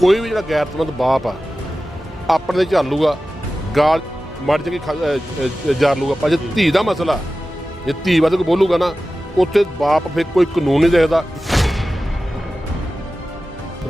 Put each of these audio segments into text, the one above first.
ਕੋਈ ਵੀ ਜਿਹੜਾ ਗੈਰਤਮੰਦ ਬਾਪ ਆ, ਆਪਣੇ ਤੇ ਝਾਲੂਗਾ ਗਾਲ ਮੜ ਜਾ ਕੇ ਖਾ- ਜਾਰ ਲੂਗਾ। ਪਰ ਜੇ ਧੀ ਦਾ ਮਸਲਾ, ਜੇ ਧੀ ਵੱਧ ਕੋਈ ਬੋਲੂਗਾ ਨਾ, ਉੱਥੇ ਬਾਪ ਫਿਰ ਕੋਈ ਕਾਨੂੰਨ ਨਹੀਂ ਦੇਖਦਾ।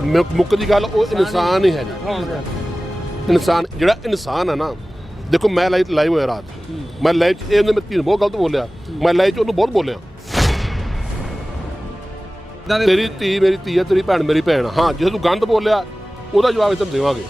ਮੁੱਕ ਮੁੱਕ ਦੀ ਗੱਲ, ਉਹ ਇਨਸਾਨ ਹੀ ਹੈ ਜੀ। ਇਨਸਾਨ, ਜਿਹੜਾ ਇਨਸਾਨ ਹੈ ਨਾ, ਦੇਖੋ ਮੈਂ ਲਾਈਵ ਲਾਈਵ ਹੋਇਆ ਰਾਤ। ਮੈਂ ਲਾਈਵ 'ਚ, ਇਹਨੇ ਮੈਂ ਧੀ ਨੂੰ ਬਹੁਤ ਗਲਤ ਬੋਲਿਆ। ਮੈਂ ਲਾਈਵ 'ਚ ਉਹਨੂੰ ਬਹੁਤ ਬੋਲਿਆ। ਇਦਾਂ ਦੇ ਤੇਰੀ ਧੀ ਮੇਰੀ ਧੀ ਹੈ ਤੇਰੀ ਭੈਣ ਮੇਰੀ ਭੈਣ ਆ। ਹਾਂ ਜੇ ਤੂੰ ਗੰਦ ਬੋਲਿਆ ਉਹਦਾ ਜਵਾਬ ਇਤਨ ਦੇਵਾਂਗੇ।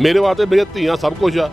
ਮੇਰੇ ਵਾਸਤੇ ਮੇਰੀਆਂ ਧੀਆਂ ਸਭ ਕੁਝ ਆ।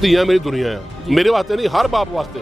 ਧੀਆਂ ਮੇਰੀ ਦੁਨੀਆ ਆ। ਮੇਰੇ ਵਾਸਤੇ ਨਹੀਂ ਹਰ ਬਾਪ ਵਾਸਤੇ।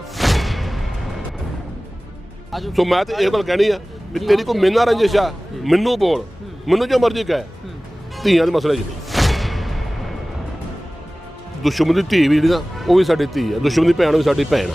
ਆਜੋ। ਸੋ ਮੈਂ ਤੇ ਇਹ ਗੱਲ ਕਹਿਣੀ ਆ ਵੀ ਤੇਰੀ ਕੋਈ ਮਿੰਨਾ ਰੰਜਿਸ਼ ਆ ਮੈਨੂੰ ਬੋਲ। ਮੈਨੂੰ ਜੋ ਮਰਜ਼ੀ ਕਹਿ। ਧੀਆਂ ਦੇ ਮਸਲੇ 'ਚ ਨਹੀਂ। ਦੁਸ਼ਮਣ ਦੀ ਧੀ ਵੀ ਜਿਹੜੀ ਨਾ ਉਹ ਵੀ ਸਾਡੀ ਧੀ ਆ। ਦੁਸ਼ਮਣ ਦੀ ਭੈਣ ਵੀ ਸਾਡੀ ਭੈਣ ਆ।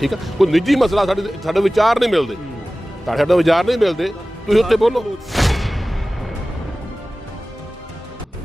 ਠੀਕ ਆ? ਕੋਈ ਨਿੱਜੀ ਮਸਲਾ ਸਾਡੇ ਸਾਡੇ ਵਿਚਾਰ ਨਹੀਂ ਮਿਲਦੇ। ਤੁਹਾਡੇ ਸਾਡੇ ਵਿਚਾਰ ਨਹੀਂ ਮਿਲਦੇ। ਤੁਸੀਂ ਉੱਤੇ ਬੋਲੋ।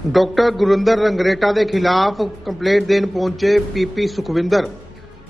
ਡਾਕਟਰ ਗੁਰਿੰਦਰ ਰੰਗਰੇਟਾ ਦੇ ਖਿਲਾਫ ਕੰਪਲੇਂਟ ਦੇਣ ਪਹੁੰਚੇ PP Sukhwinder.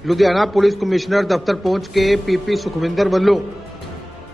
Ludhiana police commissioner ਦਫ਼ਤਰ ਪਹੁੰਚ ਕੇ ਪੀਪੀ ਸੁਖਵਿੰਦਰ ਵੱਲੋਂ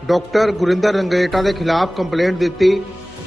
ਡਾਕਟਰ ਗੁਰਿੰਦਰ ਰੰਗਰੇਟਾ ਦੇ ਖਿਲਾਫ ਕੰਪਲੇਂਟ ਦਿੱਤੀ।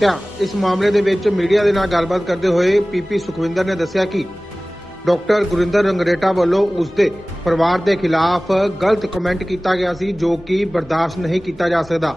ਤਾਂ ਇਸ ਮਾਮਲੇ ਦੇ ਵਿੱਚ ਮੀਡੀਆ ਦੇ ਨਾਲ ਗੱਲਬਾਤ ਕਰਦੇ ਹੋਏ ਪੀਪੀ ਸੁਖਵਿੰਦਰ ਨੇ ਦੱਸਿਆ ਕਿ ਡਾਕਟਰ ਗੁਰਿੰਦਰ ਰੰਗਰੇਟਾ ਵੱਲੋਂ ਉਸ ਦੇ ਪਰਿਵਾਰ ਦੇ ਖਿਲਾਫ ਗਲਤ ਕਮੈਂਟ ਕੀਤਾ ਗਿਆ ਸੀ, ਜੋ ਕਿ ਬਰਦਾਸ਼ਤ ਨਹੀਂ ਕੀਤਾ ਜਾ ਸਕਦਾ।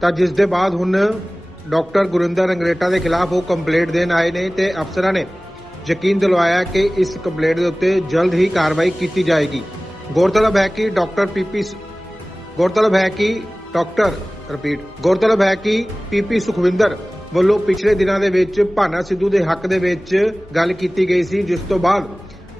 ਤਾਂ ਜਿਸ ਦੇ ਬਾਅਦ ਹੁਣ ਡਾਕਟਰ ਗੁਰਿੰਦਰ ਰੰਗਰੇਟਾ ਦੇ ਖਿਲਾਫ ਉਹ ਕੰਪਲੇਂਟ ਦੇਣ ਆਏ ਨੇ ਤੇ ਅਫਸਰਾਂ ਨੇ ਯਕੀਨ ਦਿਲਵਾਇਆ ਕਿ ਇਸ ਕੰਪਲੇਂਟ ਦੇ ਉੱਤੇ ਜਲਦ ਹੀ ਕਾਰਵਾਈ ਕੀਤੀ ਜਾਏਗੀ। ਗੌਰਤਲਬ ਹੈ ਕਿ ਡਾਕਟਰ ਪੀਪੀ ਗੌਰਤਲਬ ਹੈ ਕਿ ਡਾਕਟਰ, ਰਿਪੀਟ, ਗੌਰਤਲਬ ਹੈ ਕਿ ਪੀਪੀ ਸੁਖਵਿੰਦਰ ਵੱਲੋਂ ਪਿਛਲੇ ਦਿਨਾਂ ਦੇ ਵਿੱਚ ਭਾਨਾ ਸਿੱਧੂ ਦੇ ਹੱਕ ਦੇ ਵਿੱਚ ਗੱਲ ਕੀਤੀ ਗਈ ਸੀ, ਜਿਸ ਤੋਂ ਬਾਅਦ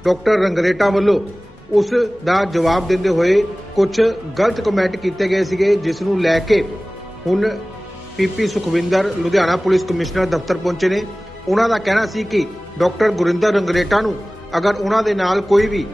ਡਾਕਟਰ ਰੰਗਰੇਟਾ ਵੱਲੋਂ ਉਸ ਦਾ ਜਵਾਬ ਦਿੰਦੇ ਹੋਏ ਕੁਝ ਗਲਤ ਕਮੈਂਟ ਕੀਤੇ ਗਏ ਸੀਗੇ, ਜਿਸ ਨੂੰ ਲੈ ਕੇ ਹੁਣ PP Sukhwinder Ludhiana police commissioner ਦਫ਼ਤਰ ਪਹੁੰਚੇ ਨੇ। ਉਹਨਾਂ ਦਾ ਕਹਿਣਾ ਸੀ ਕਿ ਡਾਕਟਰ ਗੁਰਿੰਦਰ ਰੰਗਰੇਟਾ ਨੂੰ ਅਗਰ ਉਹਨਾਂ ਦੇ ਨਾਲ ਕੋਈ ਵੀ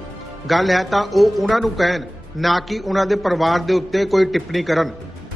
ਗੱਲ ਹੈ ਤਾਂ ਉਹ ਉਹਨਾਂ ਨੂੰ ਕਹਿਣ, ਨਾ ਕਿ ਉਹਨਾਂ ਦੇ ਪਰਿਵਾਰ ਦੇ ਉੱਤੇ ਕੋਈ ਟਿੱਪਣੀ ਕਰਨ।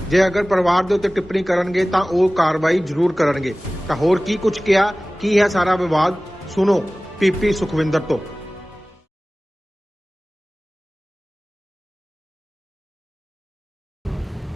ਜੇ ਅਗਰ ਪਰਿਵਾਰ ਦੇ ਉੱਤੇ ਟਿੱਪਣੀ ਕਰਨਗੇ ਤਾਂ ਉਹ ਕਾਰਵਾਈ ਜ਼ਰੂਰ ਕਰਨਗੇ। ਤਾਂ ਹੋਰ ਕੀ ਕੁਝ ਕਿਹਾ? ਕੀ ਹੈ ਸਾਰਾ ਵਿਵਾਦ? ਸੁਣੋ ਪੀਪੀ ਸੁਖਵਿੰਦਰ ਤੋਂ।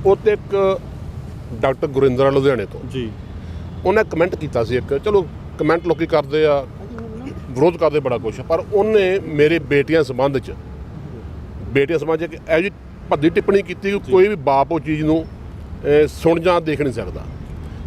ਉੱਤੇ ਇੱਕ ਡਾਕਟਰ ਗੁਰਿੰਦਰ ਲੁਧਿਆਣੇ ਤੋਂ। ਜੀ। ਉਹਨੇ ਕਮੈਂਟ ਕੀਤਾ ਸੀ ਇੱਕ। ਚਲੋ ਕਮੈਂਟ ਲੋਕੀ ਕਰਦੇ ਆ ਵਿਰੋਧ ਕਰਦੇ ਬੜਾ ਕੁਛ ਪਰ ਉਹਨੇ ਮੇਰੇ ਬੇਟੀਆਂ ਸੰਬੰਧ ਚ ਬੇਟੀਆਂ ਸੰਬੰਧ ਚ ਇਹ ਜੀ ਭੱਦੀ ਟਿੱਪਣੀ ਕੀਤੀ ਕਿ ਕੋਈ ਵੀ ਬਾਪ ਉਹ ਚੀਜ਼ ਨੂੰ ਸੁਣ ਜਾਂ ਦੇਖ ਨਹੀਂ ਸਕਦਾ।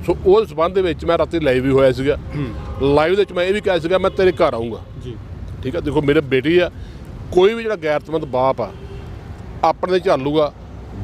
ਸੋ ਉਸ ਸੰਬੰਧ ਦੇ ਵਿੱਚ ਮੈਂ ਰਾਤੀ ਲਾਈਵ ਵੀ ਹੋਇਆ ਸੀਗਾ। ਲਾਈਵ ਦੇ ਵਿੱਚ ਮੈਂ ਇਹ ਵੀ ਕਿਹਾ ਸੀਗਾ ਮੈਂ ਤੇਰੇ ਘਰ ਆਉਂਗਾ ਜੀ। ਠੀਕ ਆ? ਦੇਖੋ ਮੇਰੇ ਬੇਟੀ ਆ। ਕੋਈ ਵੀ ਜਿਹੜਾ ਗੈਰਤਮੰਦ ਬਾਪ ਆ ਆਪਣੇ ਝਾਲੂਗਾ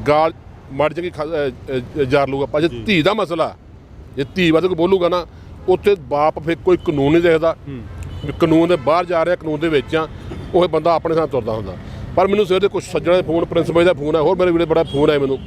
ਗਾਲ ਮੜ ਕੇ ਅ, ਜਾਰ ਲੂਗਾ ਪਰ ਜੇ ਧੀ ਦਾ ਮਸਲਾ ਜੇ ਧੀ ਵੱਧ ਕੋਈ ਬੋਲੂਗਾ ਨਾ ਉੱਥੇ ਬਾਪ ਫਿਰ ਕੋਈ ਕਾਨੂੰਨ ਨਹੀਂ ਦੇਖਦਾ। ਕਾਨੂੰਨ ਦੇ ਬਾਹਰ ਜਾ ਰਿਹਾ ਕਾਨੂੰਨ ਦੇ ਵਿੱਚ ਆ ਉਹ ਬੰਦਾ ਆਪਣੇ ਸਾਥ ਤੁਰਦਾ ਹੁੰਦਾ। ਪਰ ਮੈਨੂੰ ਸਵੇਰ ਦੇ ਕੁਝ ਸੱਜਣਾ ਦੇ ਫੋਨ ਪ੍ਰਿੰਸੀਪਲ ਦਾ ਫੋਨ ਆ ਹੋਰ ਮੇਰੇ ਵੀਰੇ ਬੜਾ ਫੋਨ ਆਇਆ ਮੈਨੂੰ।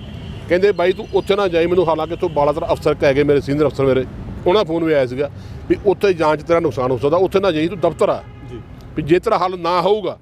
ਕਹਿੰਦੇ ਬਾਈ ਤੂੰ ਉੱਥੇ ਨਾ ਜਾਈ ਮੈਨੂੰ ਹਾਲਾਂਕਿ ਤੋਂ ਬਾਲਾਤਰ ਅਫਸਰ ਕਹਿ ਗਏ ਮੇਰੇ ਸੀਨੀਅਰ ਅਫਸਰ ਮੇਰੇ। ਉਹਨਾਂ ਫੋਨ ਵੀ ਆਇਆ ਸੀਗਾ ਵੀ ਉੱਥੇ ਜਾਂਚ ਤੇਰਾ ਨੁਕਸਾਨ ਹੋ ਸਕਦਾ ਉੱਥੇ ਨਾ ਜਾਈ ਤੂੰ ਦਫ਼ਤਰ ਆ। ਜੀ। ਵੀ ਜੇ ਤੇਰਾ ਹੱਲ ਨਾ ਹੋਊਗਾ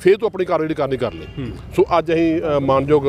ਫੇਰ ਤੂੰ ਆਪਣੀ ਕਾਰਵਾਈ ਕਰਨੀ ਕਰ ਲੈ। ਸੋ ਅੱਜ ਅਸੀਂ ਮਾਨਯੋਗ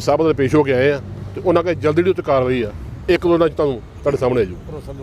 ਸਾਹਿਬ ਦੇ ਪੇਸ਼ ਹੋ ਕੇ ਆਏ ਆ ਤੇ ਉਹਨਾਂ ਕਹੇ ਜਲਦੀ ਉੱਤੇ ਕਾਰਵਾਈ ਆ ਇੱਕ ਦੋ ਦਿਨਾਂ ਚ ਤੁਹਾਨੂੰ ਤੁਹਾਡੇ ਸਾਹਮਣੇ ਆ ਜੂ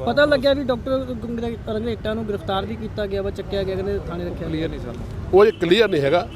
ਪਤਾ ਲੱਗਿਆ ਵੀ ਡਾਕਟਰ ਰੰਗਰੇਟਾ ਨੂੰ ਗ੍ਰਿਫਤਾਰ ਵੀ ਕੀਤਾ ਗਿਆ ਵਾ ਚੱਕਿਆ ਗਿਆ ਕਹਿੰਦੇ ਥਾਣੇ ਰੱਖਿਆ ਕਲੀਅਰ ਨਹੀਂ ਸਰ ਉਹ ਜੇ ਕਲੀਅਰ ਨਹੀਂ ਹੈਗਾ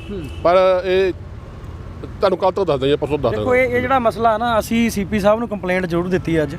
ਪਰ ਇਹ ਤੁਹਾਨੂੰ ਕੱਲ ਤੋਂ ਦੱਸ ਦਿੰਦੇ ਪਰਸੋਂ ਦੱਸ ਦੇਖੋ ਦਿੰਦੇ ਇਹ ਇਹ ਜਿਹੜਾ ਮਸਲਾ ਹੈ ਨਾ, ਅਸੀਂ ਸੀਪੀ ਸਾਹਿਬ ਨੂੰ ਕੰਪਲੇਂਟ ਜ਼ਰੂਰ ਦਿੱਤੀ ਅੱਜ।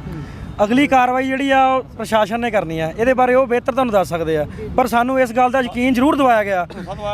ਅਗਲੀ ਕਾਰਵਾਈ ਜਿਹੜੀ ਆ, ਉਹ ਪ੍ਰਸ਼ਾਸਨ ਨੇ ਕਰਨੀ ਆ। ਇਹਦੇ ਬਾਰੇ ਉਹ ਬਿਹਤਰ ਤੁਹਾਨੂੰ ਦੱਸ ਸਕਦੇ ਆ। ਪਰ ਸਾਨੂੰ ਇਸ ਗੱਲ ਦਾ ਯਕੀਨ ਜ਼ਰੂਰ ਦਿਵਾਇਆ ਗਿਆ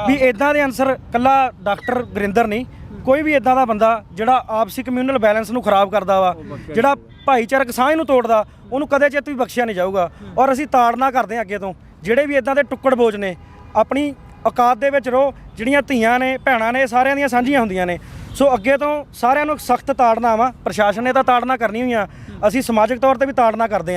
ਵੀ ਇਦਾਂ ਦੇ ਅਨਸਰ ਕੱਲਾ ਡਾਕਟਰ ਗੁਰਿੰਦਰ ਨਹੀਂ। ਕੋਈ ਵੀ ਇਦਾਂ ਦਾ ਬੰਦਾ ਜਿਹੜਾ ਆਪਸੀ ਕਮਿਊਨਲ ਬੈਲੈਂਸ ਨੂੰ ਖਰਾਬ ਕਰਦਾ ਵਾ, ਜਿਹੜਾ ਭਾਈਚਾਰਕ ਸਾਂਝ ਨੂੰ ਤੋੜਦਾ, ਉਹਨੂੰ ਕਦੇ ਚਿੱਤ ਵੀ ਬਖਸ਼ਿਆ ਨਹੀਂ ਜਾਊਗਾ। ਔਰ ਅਸੀਂ ਤਾੜਨਾ ਕਰਦੇ ਹਾਂ ਅੱਗੇ ਤੋਂ। ਜਿਹੜੇ ਵੀ ਇਦਾਂ ਦੇ ਟੁੱਕੜ ਬੋਝ ਨੇ, ਆਪਣੀ ਔਕਾਤ ਦੇ ਵਿੱਚ ਰਹੋ, ਜਿਹੜੀਆਂ ਧੀਆਂ ਨੇ, ਭੈਣਾਂ ਨੇ ਸਾਰਿਆਂ ਦੀਆਂ ਸਾਂਝੀਆਂ ਹੁੰਦੀਆਂ ਨੇ। ਸੋ ਅੱਗੇ ਤੋਂ ਸਾਰਿਆਂ ਨੂੰ ਸਖਤ ਤਾੜਨਾ ਵਾ। ਪ੍ਰਸ਼ਾਸਨ ਨੇ ਤਾਂ ਤਾੜਨਾ ਕਰਨੀ ਹੋਈਆਂ ਅਸੀਂ ਸਮਾਜਿਕ ਤੌਰ ਤੇ ਵੀ ਤਾੜਨਾ ਕਰਦੇ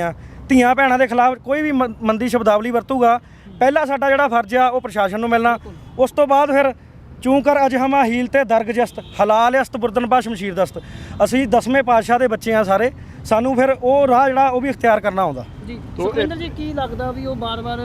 ਆ। ਧੀਆਂ, ਭੈਣਾਂ ਦੇ ਖਿਲਾਫ ਕੋਈ ਵੀ ਮੰ- ਮੰਦੀ ਸ਼ਬਦਾਵਲੀ ਵਰਤੂਗਾ। ਪਹਿਲਾ ਸਾਡਾ ਜਿਹੜਾ ਫਰਜ਼ ਆ, ਉਹ ਪ੍ਰਸ਼ਾਸਨ ਨੂੰ ਮਿਲਣਾ। ਉਸ ਤੋਂ ਬਾਅਦ ਫਿਰ ਚੂੰ ਕਰ ਅਜ ਹਮਾ ਹੀਲ ਤੇ ਦਰਗਜਸਤ, ਹਲਾਲ ਅਸਤ ਬੁਰਦਨ ਬਾ ਸ਼ਮਸ਼ੀਰ ਦਸਤ ਅਸੀਂ ਦਸਵੇਂ ਪਾਤਸ਼ਾਹ ਦੇ ਬੱਚੇ ਆ ਸਾਰੇ। ਸਾਨੂੰ ਫਿਰ ਉਹ ਰਾਹ ਜਿਹੜਾ ਉਹ ਵੀ ਇਖਤਿਆਰ ਕਰਨਾ ਆਉਂਦਾ। ਜੀ ਸੁਖਵਿੰਦਰ ਜੀ ਕੀ ਲੱਗਦਾ ਵੀ ਉਹ ਬਾਰ-ਬਾਰ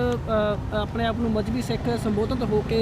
ਆਪਣੇ ਆਪ ਨੂੰ ਮਜਬੀ ਸਿੱਖ ਸੰਬੋਧਿਤ ਹੋ ਕੇ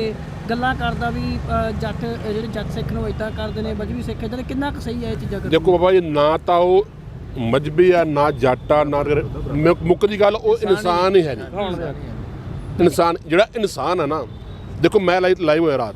ਗੱਲਾਂ ਕਰਦਾ ਵੀ ਜੱਟ ਜਿਹੜੇ ਜੱਟ ਸਿੱਖ ਨੂੰ ਇਦਾਂ ਕਰਦੇ ਨੇ ਮਜਬੀ ਸਿੱਖ ਇਦਾਂ ਕਿੰਨਾ ਕੁ ਸਹੀ ਹੈ ਇਹ ਚੀਜ਼ਾਂ ਦੇਖੋ ਬਾਬਾ ਜੀ ਨਾ ਤਾਂ ਉਹ ਮਜਬੀ ਆ ਨਾ ਜੱਟ ਆ ਨਾ ਫਿਰ ਮੁੱਕ- ਮੁੱਕ ਦੀ ਗੱਲ ਉਹ ਇਨਸਾਨ ਹੀ ਹੈ ਜੀ। ਇਨਸਾਨ ਜਿਹੜਾ ਇਨਸਾਨ ਆ ਨਾ ਦੇਖੋ ਮੈਂ ਲਾਈਵ ਲਾਈਵ ਹੋਇਆ ਰਾਤ।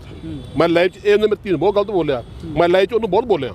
ਮੈਂ ਲਾਈਵ 'ਚ ਇਹਨੇ ਮੇਰੀ ਧੀ ਨੂੰ ਬਹੁਤ ਗਲਤ ਬੋਲਿਆ। ਮੈਂ ਲਾਈਵ 'ਚ ਉਹਨੂੰ ਬਹੁਤ ਬੋਲਿਆ।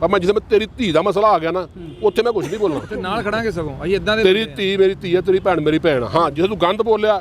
ਪਰ ਮੈਂ ਜਿਵੇਂ ਤੇਰੀ ਧੀ ਦਾ ਮਸਲਾ ਆ ਗਿਆ ਨਾ ਉੱਥੇ ਮੈਂ ਕੁਝ ਨਹੀਂ ਬੋਲਣਾ। ਤੇ ਨਾਲ ਖੜਾਂਗੇ ਸਗੋਂ। ਅਸੀਂ ਇਦਾਂ ਦੇ ਤੇਰੀ ਧੀ ਮੇਰੀ ਧੀ ਹੈ ਤੇਰੀ ਭੈਣ ਮੇਰੀ ਭੈਣ। ਹਾਂ ਜੇ ਤੂੰ ਗੰਦ ਬੋਲਿਆ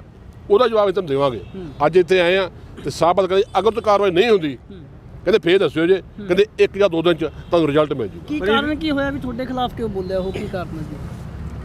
ਉਹਦਾ ਜਵਾਬ ਤੁਹਾਨੂੰ ਦੇਵਾਂਗੇ। ਅੱਜ ਇੱਥੇ ਆਏ ਆ ਤੇ ਸਾਬਤ ਕਹਿੰਦੇ ਅਗਰ ਤੋਂ ਕਾਰਵਾਈ ਨਹੀਂ ਹੁੰਦੀ ਕਹਿੰਦੇ ਫੇਰ ਦੱਸਿਓ ਜੇ ਕਹਿੰਦੇ ਇੱਕ ਜਾਂ ਦੋ ਦਿਨ ਚ ਤੁਹਾਨੂੰ ਰਿਜ਼ਲਟ ਮਿਲ ਜੂ ਕੀ ਕਾਰਨ ਕੀ ਹੋਇਆ ਵੀ ਤੁਹਾਡੇ ਖਿਲਾਫ ਕਿਉਂ ਬੋਲਿਆ ਉਹ? ਕੀ ਕਾਰਨ ਹੈ ਜੀ?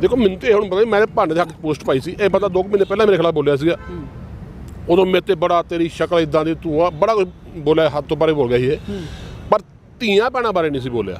ਦੇਖੋ ਮੈਨੂੰ ਤੇ ਹੁਣ ਪਤਾ ਨਹੀਂ ਮੈਂ ਭਾਂਡੇ ਦੇ ਹੱਕ ਪੋਸਟ ਪਾਈ ਸੀ। ਇਹ ਪਤਾ 2 ਮਹੀਨੇ ਪਹਿਲਾਂ ਮੇਰੇ ਖਿਲਾਫ ਬੋਲਿਆ ਸੀਗਾ। ਉਦੋਂ ਮੇਰੇ ਤੇ ਬੜਾ ਤੇਰੀ ਸ਼ਕਲ ਇਦਾਂ ਦੀ ਤੂੰ ਆ ਬੜਾ ਕੁਝ ਬੋਲਿਆ ਹੱਥ ਤੋਂ ਬਾਰੇ ਬੋਲ ਗਿਆ ਸੀ ਇਹ। ਪਰ ਧੀਆਂ ਭੈਣਾਂ ਬਾਰੇ ਨਹੀਂ ਸੀ ਬੋਲਿਆ।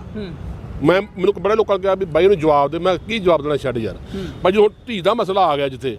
ਮੈਂ ਮੈਨੂੰ ਬੜੇ ਲੋਕਾਂ ਕਿਹਾ ਵੀ ਬਾਈ ਨੂੰ ਜਵਾਬ ਦੇ ਮੈਂ ਕੀ ਜਵਾਬ ਦੇਣਾ ਛੱਡ ਯਾਰ। ਪਰ ਜਦੋਂ ਧੀ ਦਾ ਮਸਲਾ ਆ ਗਿਆ ਜਿੱਥੇ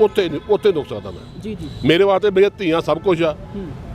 ਉੱਥੇ ਨਹੀਂ- ਉੱਥੇ ਨੁਕ ਸਕਦਾ ਮੈਂ। ਜੀ ਜੀ। ਮੇਰੇ ਵਾਸਤੇ ਮੇਰੀਆਂ ਧੀਆਂ ਸਭ ਕੁਝ ਆ।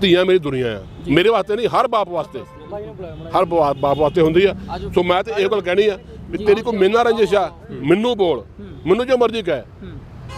ਧੀਆਂ ਮੇਰੀ ਦੁਨੀਆ ਆ। ਮੇਰੇ ਵਾਸਤੇ ਨਹੀਂ ਹਰ ਬਾਪ ਵਾਸਤੇ। ਹਰ ਬਾਪ ਵਾਸਤੇ ਹੁੰਦੀ ਆ। ਸੋ ਮੈਂ ਤੇ ਇਹ ਗੱਲ ਕਹਿਣੀ ਆ ਵੀ ਤੇਰੀ ਕੋਈ ਮੇਨਾ ਰੰਜਿਸ਼ ਆ ਮੈਨੂੰ ਬੋਲ। ਮੈਨੂੰ ਜੋ ਮਰਜ਼ੀ ਕਹਿ।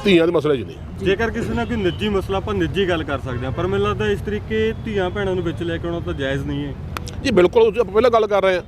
ਧੀਆਂ ਦੇ ਮਸਲੇ 'ਚ ਨਹੀਂ। ਜੇਕਰ ਕਿਸੇ ਨਾਲ ਕੋਈ ਨਿੱਜੀ ਮਸਲਾ ਆਪਾਂ ਨਿੱਜੀ ਗੱਲ ਕਰ ਸਕਦੇ ਹਾਂ ਪਰ ਮੈਨੂੰ ਲੱਗਦਾ ਇਸ ਤਰੀਕੇ ਧੀਆਂ ਭੈਣਾਂ ਨੂੰ ਵਿੱਚ ਲੈ ਕੇ ਆਉਣਾ ਤਾਂ ਜਾਇਜ਼ ਨਹੀਂ ਹੈ। ਜੀ ਬਿਲਕੁਲ ਉਹ 'ਚ ਆਪਾਂ ਪਹਿਲਾਂ ਗੱਲ ਕਰ ਰਹੇ ਆ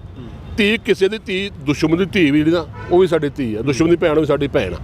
ਧੀ ਕਿਸੇ ਦੀ ਧੀ ਦੁਸ਼ਮਣ ਦੀ ਧੀ ਵੀ ਜਿਹੜੀ ਨਾ ਉਹ ਵੀ ਸਾਡੀ ਧੀ ਆ ਦੁਸ਼ਮਣ ਦੀ ਭੈਣ ਵੀ ਸਾਡੀ ਭੈਣ ਆ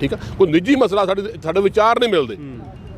ਠੀਕ ਆ? ਕੋਈ ਨਿੱਜੀ ਮਸਲਾ ਸਾਡੇ ਸਾਡੇ ਵਿਚਾਰ ਨਹੀਂ ਮਿਲਦੇ।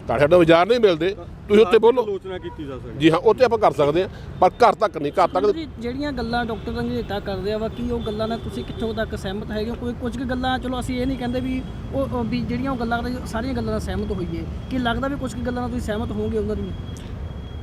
ਤੁਹਾਡੇ ਸਾਡੇ ਵਿਚਾਰ ਨਹੀਂ ਮਿਲਦੇ ਤੁਸੀਂ ਉੱਤੇ ਬੋਲੋ। ਆਲੋਚਨਾ ਕੀਤੀ ਜਾ ਸਕਦੀ। ਜੀ ਹਾਂ ਉੱਤੇ ਆਪਾਂ ਕਰ ਸਕਦੇ ਆ ਪਰ ਘਰ ਤੱਕ ਨਹੀਂ ਘਰ ਤੱਕ ਜਿਹੜੀਆਂ ਗੱਲਾਂ ਡਾਕਟਰ ਰੰਗਰੇਟਾ ਕਰਦੇ ਆ ਵਾ ਕੀ ਉਹ ਗੱਲਾਂ ਨਾਲ ਤੁਸੀਂ ਕਿੱਥੋਂ ਤੱਕ ਸਹਿਮਤ ਹੈਗੇ ਹੋ? ਕੋਈ ਕੁਝ ਕੁ ਗੱਲਾਂ ਚਲੋ ਅਸੀਂ ਇਹ ਨਹੀਂ ਕਹਿੰਦੇ ਵੀ ਉਹ ਵੀ ਜਿਹੜੀਆਂ ਉਹ ਗੱਲਾਂ ਕਰਦੇ ਸਾਰੀਆਂ ਗੱਲਾਂ ਨਾਲ ਸਹਿਮਤ ਹੋਈਏ। ਕੀ ਲੱਗਦਾ ਵੀ ਕੁਝ ਕੁ ਗੱਲਾਂ ਨਾਲ ਤੁਸੀਂ ਸਹਿਮਤ ਹੋਵੋਗੇ ਉਹਨਾਂ ਦੀ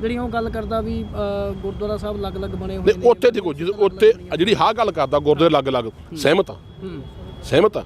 ਜਿਹੜੀਆਂ ਉਹ ਗੱਲ ਕਰਦਾ ਵੀ ਗੁਰਦੁਆਰਾ ਸਾਹਿਬ ਅਲੱਗ-ਅਲੱਗ ਬਣੇ ਹੋਏ ਨਹੀਂ ਉੱਥੇ ਦੇਖੋ ਜਿਸ ਉੱਥੇ ਜਿਹੜੀ ਹਾਂ ਗੱਲ ਕਰਦਾ ਗੁਰਦੇ ਅਲੱਗ-ਅਲੱਗ ਸਹਿਮਤ ਆ। ਹੂੰ। ਸਹਿਮਤ ਆ।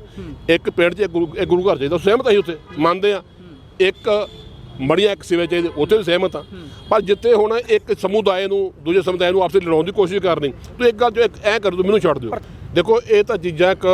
ਇੱਕ ਪਿੰਡ 'ਚ ਇੱਕ ਗੁਰੂ ਇੱਕ ਗੁਰੂ ਘਰ ਚਾਹੀਦਾ ਸਹਿਮਤ ਆ ਉੱਥੇ ਮੰਨਦੇ ਆ। ਇੱਕ ਮੜੀਆਂ ਇੱਕ ਸਿਵੇ ਚਾਹੀਦੇ ਉੱਥੇ ਵੀ ਸਹਿਮਤ ਆ। ਪਰ ਜਿੱਥੇ ਹੁਣ ਇੱਕ ਸਮੁਦਾਇ ਨੂੰ ਦੂਜੇ ਸਮੁਦਾਇ ਨੂੰ ਆਪਸੇ ਲੜਾਉਣ ਦੀ ਕੋਸ਼ਿਸ਼ ਕਰਨੀ ਤੂੰ ਇੱਕ ਗੱਲ ਜੋ ਐ ਕਰ ਦੋ ਮੈਨੂੰ ਛੱਡ ਦਿਓ। ਦੇਖੋ ਇਹ ਤਾਂ ਚੀਜ਼ਾਂ ਇੱਕ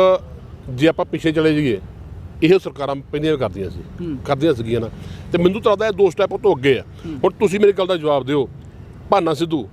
ਜੇ ਆਪਾਂ ਪਿੱਛੇ ਚਲੇ ਜਾਈਏ ਇਹ ਸਰਕਾਰਾਂ ਪਹਿਲੀਆਂ ਵੀ ਕਰਦੀਆਂ ਸੀ ਕਰਦੀਆਂ ਸੀਗੀਆਂ ਨਾ। ਤੇ ਮੈਨੂੰ ਤਾਂ ਲੱਗਦਾ ਇਹ ਦੋ ਸਟੈਪ ਉਹ ਤੋਂ ਅੱਗੇ ਆ। ਹੁਣ ਤੁਸੀਂ ਮੇਰੀ ਗੱਲ ਦਾ ਜਵਾਬ ਦਿਓ। ਭਾਨਾ ਸਿੱਧੂ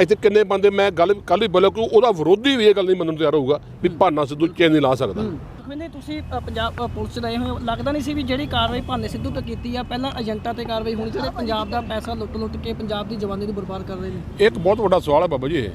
ਇੱਥੇ ਕਿੰਨੇ ਬੰਦੇ ਮੈਂ ਗੱਲ ਕੱਲ ਹੀ ਬੋਲਿਆ ਕਿ ਉਹਦਾ ਵਿਰੋਧੀ ਵੀ ਇਹ ਗੱਲ ਨਹੀਂ ਮੰਨਣ ਨੂੰ ਤਿਆਰ ਹੋਊਗਾ ਵੀ ਭਾਨਾ ਸਿੱਧੂ ਚੇਨ ਨਹੀਂ ਲਾ ਸਕਦਾ। ਕਹਿੰਦੇ ਤੁਸੀਂ ਅ, ਪੰਜਾਬ ਅ, ਪੁਲਿਸ ਰਹੇ ਹੋ। ਲੱਗਦਾ ਨਹੀਂ ਸੀ ਵੀ ਜਿਹੜੀ ਕਾਰਵਾਈ ਭਾਨੇ ਸਿੱਧੂ ਤੇ ਕੀਤੀ ਆ ਪਹਿਲਾਂ ਏਜੰਟਾਂ ਤੇ ਕਾਰਵਾਈ ਹੋਣੀ ਚਾਹੀਦੀ ਪੰਜਾਬ ਦਾ ਪੈਸਾ ਲੁੱਟ-ਲੁੱਟ ਕੇ ਪੰਜਾਬ ਦੀ ਜਵਾਨੀ ਨੂੰ ਬਰਬਾਦ ਕਰ ਰਹੇ ਨੇ। ਇੱਕ ਬਹੁਤ ਵੱਡਾ ਸਵਾਲ ਹੈ ਬਾਬਾ ਜੀ ਇਹ।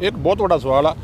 ਇੱਕ ਬਹੁਤ ਵੱਡਾ ਸਵਾਲ ਆ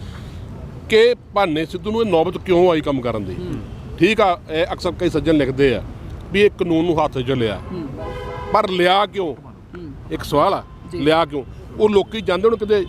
ਕਿ ਭਾਨੇ ਸਿੱਧੂ ਨੂੰ ਇਹ ਨੌਬਤ ਕਿਉਂ ਆਈ ਕੰਮ ਕਰਨ ਦੀ? ਠੀਕ ਆ ਇਹ ਅਕਸਰ ਕਈ ਸੱਜਣ ਲਿਖਦੇ ਆ ਵੀ ਇਹ ਕਾਨੂੰਨ ਨੂੰ ਹੱਥ 'ਚ ਲਿਆ। ਪਰ ਲਿਆ ਕਿਉਂ? ਇੱਕ ਸਵਾਲ ਆ ਲਿਆ ਕਿਉਂ? ਉਹ ਲੋਕੀ ਜਾਂਦੇ ਹੁਣ ਕਿਤੇ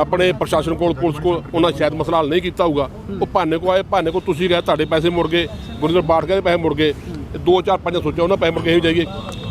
ਆਪਣੇ ਪ੍ਰਸ਼ਾਸਨ ਕੋਲ ਪੁਲਿਸ ਕੋਲ ਉਹਨਾਂ ਸ਼ਾਇਦ ਮਸਲਾ ਹੱਲ ਨਹੀਂ ਕੀਤਾ ਹੋਊਗਾ। ਉਹ ਭਾਨੇ ਕੋ ਆਏ ਭਾਨੇ ਕੋ ਤੁਸੀਂ ਗਏ ਤੁਹਾਡੇ ਪੈਸੇ ਮੁੜ ਗਏ ਗੁਰਿੰਦਰ ਬਾਠ ਦੇ ਪੈਸੇ ਮੁੜ ਗਏ। ਤੇ ਦੋ ਚਾਰ ਪੰਜ ਸੋਚਿਆ ਉਹਨਾਂ ਪੈਸੇ ਮੁੜ ਗਏ ਹੀ ਜਾਈਏ।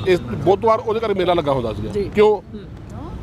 ਇਸ ਬੁੱਧਵਾਰ ਉਹਦੇ ਕਰਕੇ ਮੇਲਾ ਲੱਗਾ ਹੁੰਦਾ ਸੀਗਾ। ਕਿਉਂ?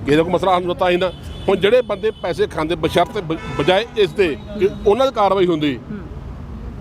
ਕਿਸੇ ਦਾ ਕੋਈ ਮਸਲਾ ਹੱਲ ਹੁੰਦਾ ਹੀ ਨਾ ਹੁਣ ਜਿਹੜੇ ਬੰਦੇ ਪੈਸੇ ਖਾਂਦੇ ਬਸ਼ਰਤ ਬਜਾਏ ਇਸ ਦੇ ਕਿ ਉਹਨਾਂ ਦੀ ਕਾਰਵਾਈ ਹੁੰਦੀ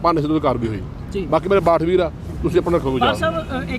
ਭਾਨੇ ਸਿੱਧੂ ਦੀ ਕਾਰਵਾਈ ਹੋਈ। ਬਾਕੀ ਮੇਰੇ ਬਾਠ ਵੀਰ ਆ ਤੁਸੀਂ ਆਪਣਾ ਰੱਖੋ ਜਾ।